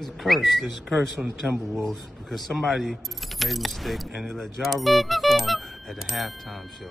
There's a curse. There's a curse on the Timberwolves because somebody made a mistake and they let Ja Rule perform at the halftime show.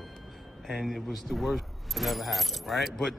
And it was the worst that ever happened, right? But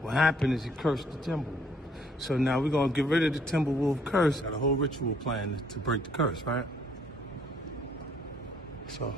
what happened is he cursed the Timberwolves. So now we're going to get rid of the Timberwolf curse. Got a whole ritual plan to break the curse, right? So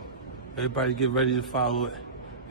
everybody get ready to follow it.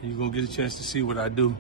And you're going to get a chance to see what I do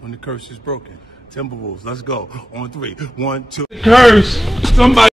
when the curse is broken. Timberwolves, let's go. On three. One, two. Curse! Somebody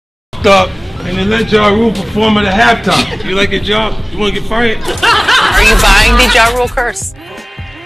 up and then let Ja Rule perform at a halftime. You like your job? You want to get fired? Are you buying the Ja Rule curse?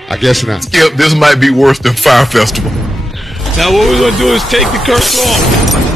I guess not. Skip, this might be worse than Fyre Festival. Now what we're gonna do is take the curse off.